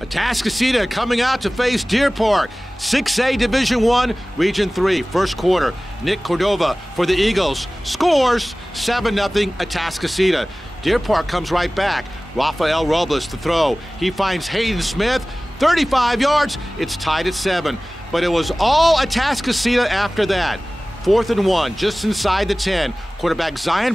Atascocita coming out to face Deer Park. 6A Division 1, Region 3, first quarter. Nick Cordova for the Eagles scores 7 0 Atascocita. Deer Park comes right back. Rafael Robles to throw. He finds Hayden Smith, 35 yards. It's tied at 7. But it was all Atascocita after that. Fourth and one, just inside the 10. Quarterback Zion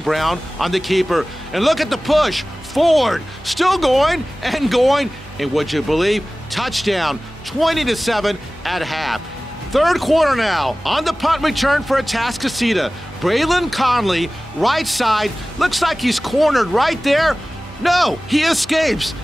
Brown on the keeper. And look at the push. Ford still going and going. And would you believe? Touchdown, 20 to 7 at half. Third quarter now on the punt return for Atascocita. Braylon Conley, right side, looks like he's cornered right there. No, he escapes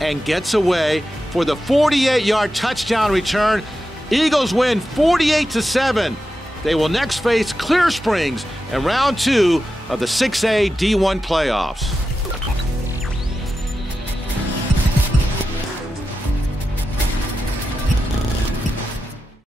and gets away for the 48 yard touchdown return. Eagles win 48 to 7. They will next face Clear Springs in round two of the 6A D1 playoffs. Thank you.